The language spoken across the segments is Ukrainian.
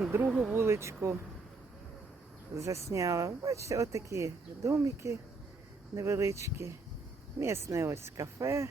Вон другу вуличку засняла. Бачите, отакі домики невеличкі. Місне ось кафе.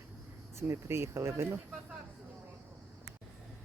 Це ми приїхали вино.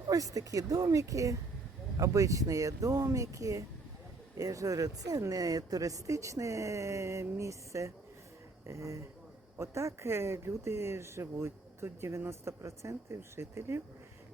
Ось такі домики, обичні домики. Я ж говорю, це не туристичне місце. Е, Отак е, люди живуть. Тут 90% жителів,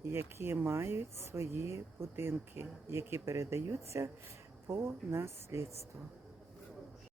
які мають свої будинки, які передаються по наслідству.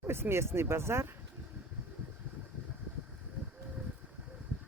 Ось місний базар.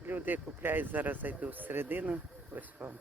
Люди купляють, зараз зайду всередину. Ось вам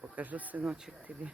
покажу синочок тобі.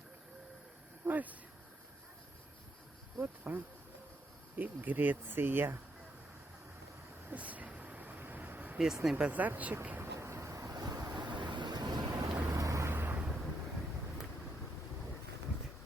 Ось. От вам і Греція. Ось місний базарчик.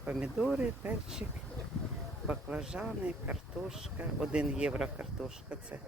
Помідори, перчик, баклажани, картошка. Один євро картошка. Це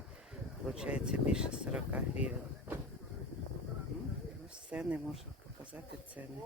виходить більше 40 гривень. Ну, це не можу показати ціни.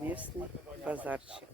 Місний базарчик.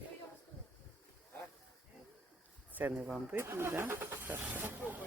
Ціни вам видно, да, Саша? От.